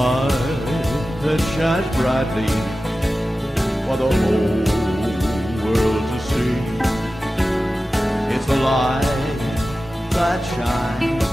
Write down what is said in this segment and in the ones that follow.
that shines brightly for the whole world to see. It's a light that shines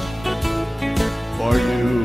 for you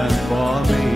and for me.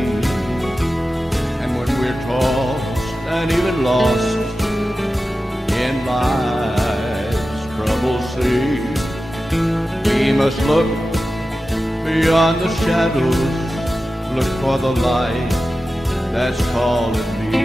And when we're tossed and even lost in life's troubled sea, we must look beyond the shadows, look for the light that's calling me.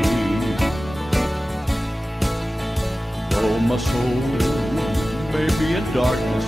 Though my soul may be in darkness,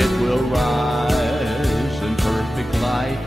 it will rise in perfect light.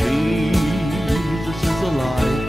Jesus is the light,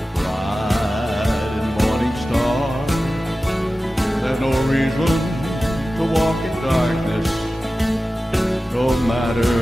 the bright and morning star. There's no reason to walk in no matter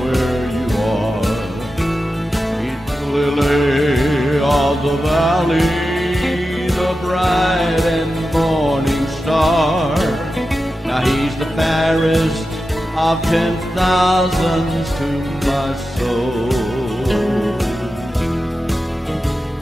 where you are. The lily of the valley, the bright and morning star. Now he's the fairest of ten thousands to my soul.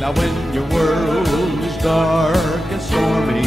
Now when your world is dark and stormy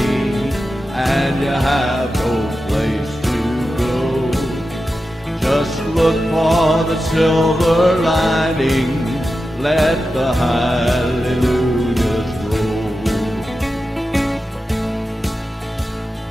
and you have look for the silver lining. Let the hallelujahs roll.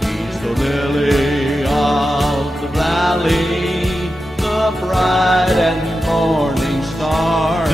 He's the lily of the valley, the bright and morning star.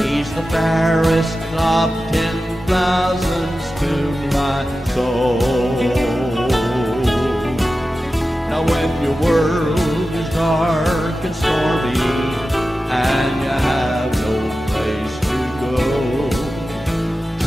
He's the fairest of ten thousands to my soul. When your world is dark and stormy and you have no place to go,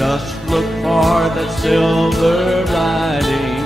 just look for that silver lining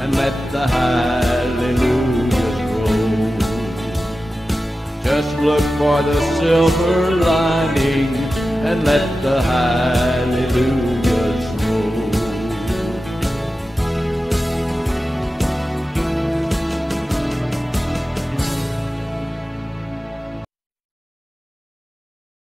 and let the hallelujahs roll. Just look for the silver lining and let the hallelujah